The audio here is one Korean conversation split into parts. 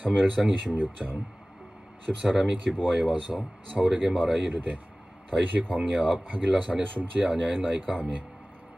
사무엘상 26장. 십사람이 기부하에 와서 사울에게 말하여 이르되 다윗이 광야 앞 하길라산에 숨지 아니하였나이까 하매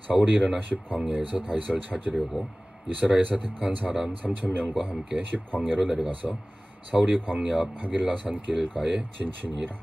사울이 일어나 십 광야에서 다윗을 찾으려고 이스라엘에서 택한 사람 삼천 명과 함께 십 광야로 내려가서 사울이 광야 앞 하길라산 길가에 진친이라.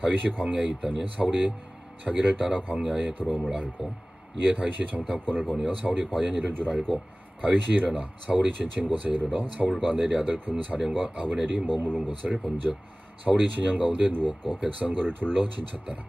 다윗이 광야에 있더니 사울이 자기를 따라 광야에 들어옴을 알고 이에 다윗이 정탐꾼을 보내어 사울이 과연 이른 줄 알고 다윗이 일어나 사울이 진친 곳에 이르러 사울과 내리 아들 군사령과 아브넬이 머무른 곳을 본즉 사울이 진영 가운데 누웠고 백성 그를 둘러 진쳤더라.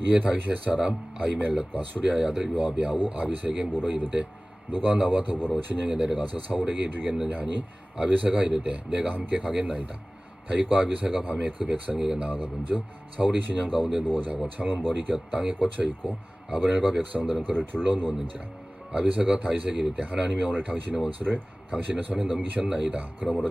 이에 다윗 햇사람 아이멜렉과 수리아의 아들 요압의 아우 아비세에게 물어 이르되 누가 나와 더불어 진영에 내려가서 사울에게 이르겠느냐 하니 아비세가 이르되 내가 함께 가겠나이다. 다윗과 아비세가 밤에 그 백성에게 나아가 본즉 사울이 진영 가운데 누워 자고 창은 머리 곁 땅에 꽂혀 있고 아브넬과 백성들은 그를 둘러 누웠는지라. 아비세가 다윗에게 이르되 하나님이 오늘 당신의 원수를 당신의 손에 넘기셨나이다. 그러므로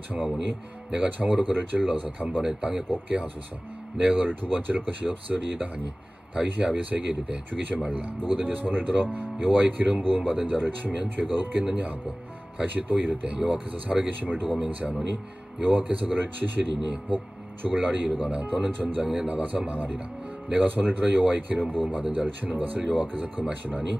청하오니 내가 창으로 그를 찔러서 단번에 땅에 꽂게 하소서. 내가 그를 두 번 찌를 것이 없으리이다 하니 다윗이 아비세에게 이르되 죽이지 말라. 누구든지 손을 들어 여호와의 기름 부음 받은 자를 치면 죄가 없겠느냐 하고 다윗이 또 이르되 여호와께서 살아계심을 두고 맹세하노니 여호와께서 그를 치시리니 혹 죽을 날이 이르거나 또는 전장에 나가서 망하리라. 내가 손을 들어 여호와의 기름 부음 받은 자를 치는 것을 여호와께서 금하시나니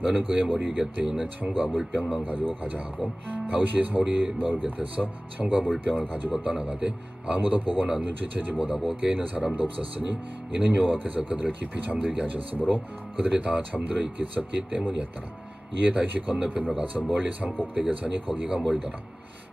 너는 그의 머리 곁에 있는 창과 물병만 가지고 가자 하고 다윗이 사울이 머리 곁에서 창과 물병을 가지고 떠나가되 아무도 보거나 눈치채지 못하고 깨있는 사람도 없었으니 이는 여호와께서 그들을 깊이 잠들게 하셨으므로 그들이 다 잠들어 있었기 때문이었더라. 이에 다윗이 건너편으로 가서 멀리 산 꼭대기에 서니 거기가 멀더라.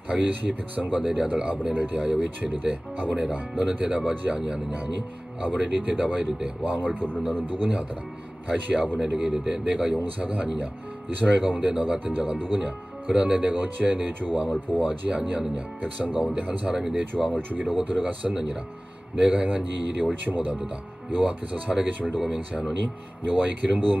다윗이 백성과 내리 아들 아브넬을 대하여 외쳐 이르되 아브넬아 너는 대답하지 아니하느냐 하니 아브넬이 대답하여 이르되 왕을 부르는 너는 누구냐 하더라. 다윗이 아브넬에게 이르되 내가 용사가 아니냐? 이스라엘 가운데 너 같은 자가 누구냐? 그러나 내가 어찌하여 내 주 왕을 보호하지 아니하느냐? 백성 가운데 한 사람이 내 주 왕을 죽이려고 들어갔었느니라. 내가 행한 이 일이 옳지 못하도다. 여호와께서 살아계심을 두고 맹세하노니 여호와의 기름 부음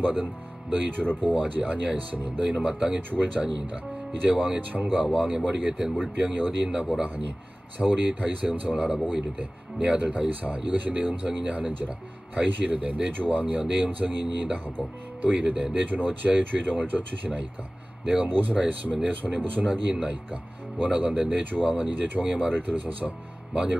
받은 너희 주를 보호하지 아니하였으니 너희는 마땅히 죽을 자니이다. 이제 왕의 창과 왕의 머리 곁에 물병이 어디 있나 보라 하니 사울이 다윗의 음성을 알아보고 이르되 내 아들 다윗아 이것이 내 음성이냐 하는지라. 다윗이 이르되 내 주 왕이여 내 음성이니이다 하고 또 이르되 내 주는 어찌하여 주의 종을 쫓으시나이까? 내가 무엇을 하였으면 내 손에 무슨 악이 있나이까? 원하건대 내 주 왕은 이제 종의 말을 들으소서 만일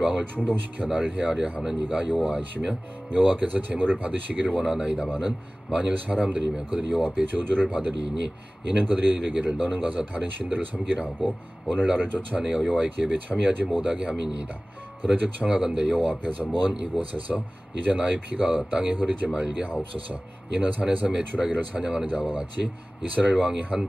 왕을 충동시켜 나를 해하려 하는 이가 여호와이시면 여호와께서 재물을 받으시기를 원하나이다마는 만일 사람들이면 그들이 여호와 앞에 저주를 받으리이니 이는 그들이 이르기를 너는 가서 다른 신들을 섬기라 하고 오늘 나를 쫓아내어 여호와의 기업에 참여하지 못하게 함이니이다. 그러즉 청하건대 여호와 앞에서 먼 이곳에서 이제 나의 피가 땅에 흐르지 말게 하옵소서. 이는 산에서 매출하기를 사냥하는 자와 같이 이스라엘 왕이 한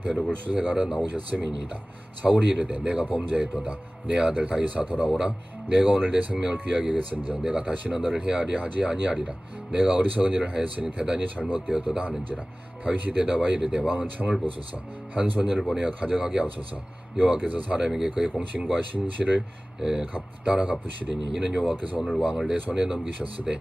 벼룩을 수색하러 나오셨음이니이다. 사울이 이르되 내가 범죄했도다. 내 아들 다이사 돌아오라. 내가 오늘 내 생명을 귀하게 여겼은즉 내가 다시는 너를 해하리 하지 아니하리라. 내가 어리석은 일을 하였으니 대단히 잘못되었도다 하는지라. 다윗이 대답하여 이르되 왕은 창을 보소서. 한 소년을 보내어 가져가게 하소서. 여호와께서 사람에게 그의 공신과 신실을 에, 갚- 따라 갚으시 리니 이는 여호와께서 오늘 왕을 내 손에 넘기셨으되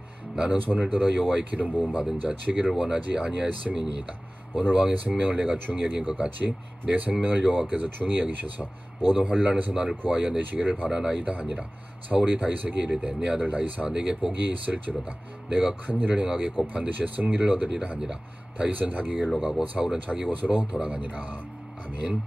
나는 손을 들어 여호와의 기름 부음 받은 자 치기를 원하지 아니하였음이니이다. 오늘 왕의 생명을 내가 중히 여긴 것 같이 내 생명을 여호와께서 중히 여기셔서 모든 환란에서 나를 구하여 내시기를 바라나이다 하니라. 사울이 다윗에게 이르되 내 아들 다윗아 내게 복이 있을지로다. 내가 큰 일을 행하겠고 반드시 승리를 얻으리라 하니라. 다윗은 자기 길로 가고 사울은 자기 곳으로 돌아가니라. 아멘.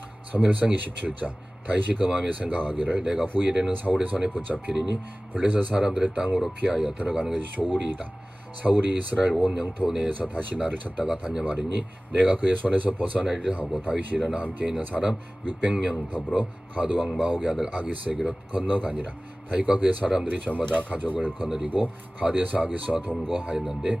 사무엘상 27장 다윗이 그 마음에 생각하기를 내가 후일에는 사울의 손에 붙잡히리니 블레셋 사람들의 땅으로 피하여 들어가는 것이 좋으리이다. 사울이 이스라엘 온 영토 내에서 다시 나를 찾다가 단념하리니 내가 그의 손에서 벗어나리라 하고 다윗이 일어나 함께 있는 사람 600명 더불어 가드왕 마옥의 아들 아기스에게로 건너가니라. 다윗과 그의 사람들이 저마다 가족을 거느리고 가드에서 아기스와 동거하였는데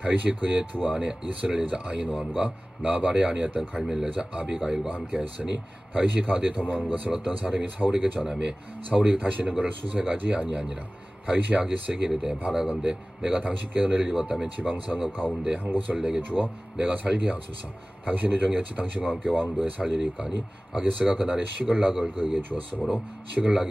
다윗이 그의 두 아내 이스라엘 여자 아이노함과 나발의 아내였던 갈멜 여자 아비가일과 함께하였으니 다윗이 가드에 도망한 것을 어떤 사람이 사울에게 전하며 사울이 다시는 그를 수색하지 아니하니라. 다윗이 아기스에게 이르되 바라건대 내가 당신께 은혜를 입었다면 지방성읍 가운데 한 곳을 내게 주어 내가 살게 하소서. 당신의 종이 어찌 당신과 함께 왕도에 살리리까니 아기스가 그날에 시글락을 그에게 주었으므로 시글락이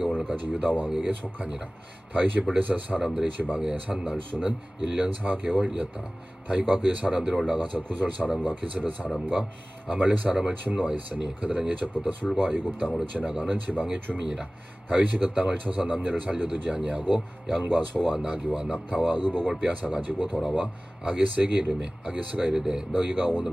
오늘까지 유다 왕에게 속하니라. 다윗이 블레셋 사람들의 지방에 산 날수는 1년 4개월이었더라. 다윗과 그의 사람들이 올라가서 구설 사람과 기스르 사람과 아말렉 사람을 침노하였으니 그들은 예적부터 술과 애굽 땅으로 지나가는 지방의 주민이라. 다윗이 그 땅을 쳐서 남녀를 살려두지 아니하고 양과 소와 나귀와 낙타와 의복을 빼앗아 가지고 돌아와 아기스에게 이르매 아기스가 이르되 너희가 오늘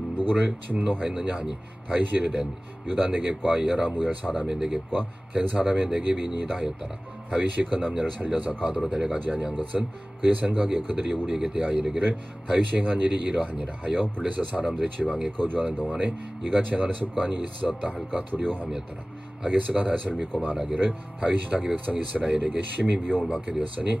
누구를 침노하였느냐 하니 다윗이 이르되 유다 네겝과 여라무엘 사람의 네겝과 겐 사람의 네겝이니이다 하였더라 다윗이 그 남녀를 살려서 가도로 데려가지 아니한 것은 그의 생각에 그들이 우리에게 대하여 이르기를 다윗이 행한 일이 이러하니라 하여 블레셋 사람들의 지방에 거주하는 동안에 이같이 행하는 습관이 있었다 할까 두려워함이었더라. 아게스가 다윗을 믿고 말하기를 다윗이 자기 백성 이스라엘에게 심히 미움을 받게 되었으니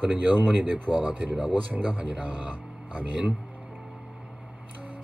그는 영원히 내 부하가 되리라고 생각하니라. 아멘.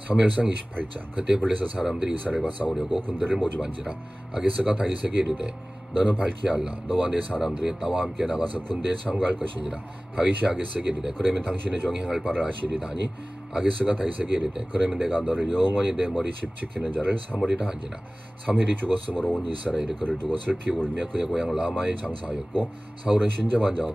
사무엘상 28장 그때 블레셋 사람들이 이스라엘과 싸우려고 군대를 모집한지라 아게스가 다윗에게 이르되 너는 밝히 알라 너와 내 사람들이 나와 함께 나가서 군대에 참가할 것이니라 다윗이 아게스에게 이르되 그러면 당신의 종이 행할 바를 아시리다 하니 아게스가 다윗에게 이르되 그러면 내가 너를 영원히 내 머리 집 지키는 자를 사무리라 하니라. 사무엘이 죽었으므로 온 이스라엘이 그를 두고 슬피 울며 그의 고향 라마에 장사하였고 사울은 신접한 자와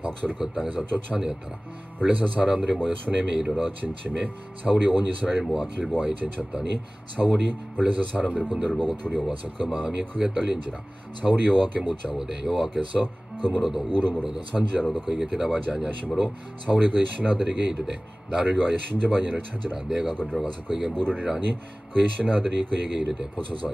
박수를 그 땅에서 쫓아내었더라. 블레셋 사람들이 모여 수넴에 이르러 진침해 사울이 온 이스라엘 모아 길보아에 진쳤더니 사울이 블레셋 사람들의 군대를 보고 두려워서 그 마음이 크게 떨린지라. 사울이 여호와께 묻자오되 여호와께서 금으로도 울음으로도 선지자로도 그에게 대답하지 아니하시므로 사울이 그의 신하들에게 이르되 나를 위하여 신접한 인을 찾으라. 내가 그리로 가서 그에게 물으리라니 그의 신하들이 그에게 이르되 보소서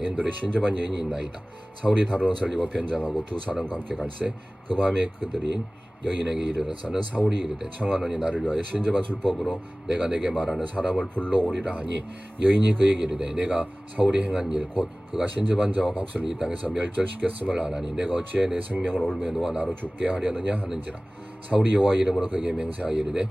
엔돌에 신접한 여인이 있나이다. 사울이 다른 옷을 입어 변장하고 두 사람과 함께 갈새 그 밤에 그들이 여인에게 이르러서는 사울이 이르되 청하노니 나를 위하여 신접한 술법으로 내가 내게 말하는 사람을 불러오리라 하니 여인이 그에게 이르되 내가 사울이 행한 일 곧 그가 신접한 자와 박수를 이 땅에서 멸절시켰음을 아나니 내가 어찌해 내 생명을 올매 놓아 나로 죽게 하려느냐 하는지라. 사울이 여호와 이름으로 그에게 맹세하여 이르되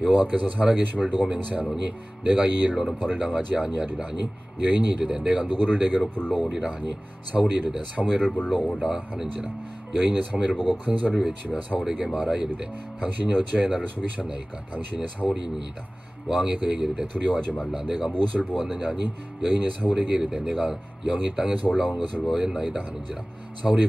여호와께서 살아계심을 두고 맹세하노니 내가 이 일로는 벌을 당하지 아니하리라 하니 여인이 이르되 내가 누구를 내게로 불러오리라 하니 사울이 이르되 사무엘을 불러오라 하는지라 여인이 사무엘을 보고 큰 소리를 외치며 사울에게 말하여 이르되 당신이 어찌하여 나를 속이셨나이까? 당신이 사울이니이다. 왕이 그에게 이르되 두려워하지 말라. 내가 무엇을 보았느냐 하니? 여인이 사울에게 이르되 내가 영이 땅에서 올라온 것을 보았나이다 하는지라. 사울이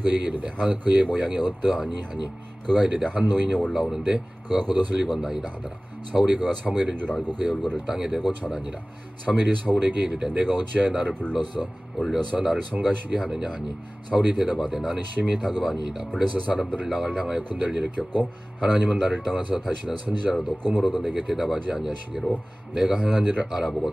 그에게 이르되 한 그의 모양이 어떠하니? 하니 그가 이르되 한 노인이 올라오는데 그가 겉옷을 입었나이다 하더라 사울이 그가 사무엘인 줄 알고 그의 얼굴을 땅에 대고 절하니라. 사무엘이 사울에게 이르되 내가 어찌하여 나를 불러서 올려서 나를 성가시게 하느냐 하니 사울이 대답하되 나는 심히 다급하니이다. 블레셋 사람들을 나갈 향하여 군대를 일으켰고 하나님은 나를 떠나서 다시는 선지자로도 꿈으로도 내게 대답하지 아니하시기로 내가 행한 일을 알아보고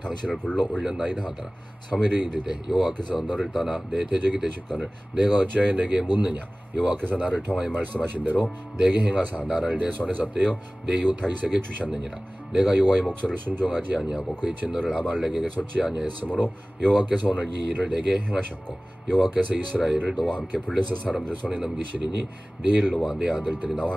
당신을 불러 올렸나이다 하더라. 사무엘이 이르되 여호와께서 너를 떠나 내 대적이 되셨거늘 내가 어찌하여 내게 묻느냐? 여호와께서 나를 통하여 말씀하신 대로 내게 행하사 나를 내 손에서 떼어 내 이웃 다윗에게 주셨느 니라 내가 여호와의 목소리를 순종하지 아니하고 그의 진노를 아말렉에게 쏟지 아니하였으므로 여호와께서 오늘 이 일을 내게 행하셨고 여호와께서 이스라엘을 너와 함께 블레셋 사람들 손에 넘기시리니 내일 너와 내 아들들이 나와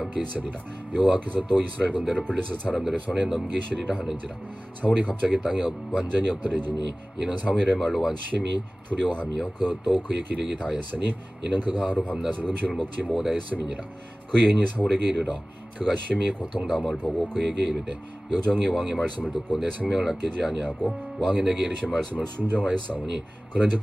함께 있으리라. 여호와께서 또 이스라엘 군대를 블레셋 사람들의 손에 넘기시리라 하는지라. 사울이 갑자기 땅에 엎- 완전히 엎드려지니 이는 사무엘의 말로 한 심히 두려워하며 그 또 그의 기력이 다하였으니 이는 그가 하루 밤낮을 음식을 먹지 못하였음이니라. 그 여인이 사울에게 이르러 그가 심히 고통당함을 보고 그에게 이르되 여정이 왕의 말씀을 듣고 내 생명을 아끼지 아니하고 왕이 내게 이르신 말씀을 순종하였사오니 그런즉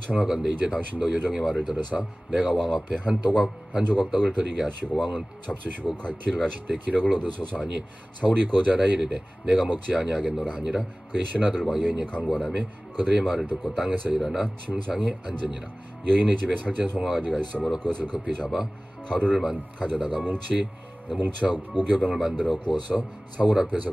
청하건대 이제 당신도 여정의 말을 들으사 내가 왕 앞에 한 조각 한 조각 떡을 드리게 하시고 왕은 잡수시고 가- 길을 가실 때 기력을 얻으소서 하니 사울이 거절하여 이르되 내가 먹지 아니하겠노라 하니라 그의 신하들과 여인이 강권하며 그들의 말을 듣고 땅에서 일어나 침상에 앉으니라. 여인의 집에 살찐 송아가지가 있으므로 그것을 급히 잡아 가루를 만- 가져다가 뭉치 뭉쳐 우겨병을 만들어 구워서 사울 앞에서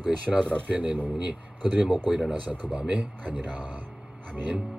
그의 신하들 앞에 내놓으니 그들이 먹고 일어나서 그 밤에 가니라. 아멘.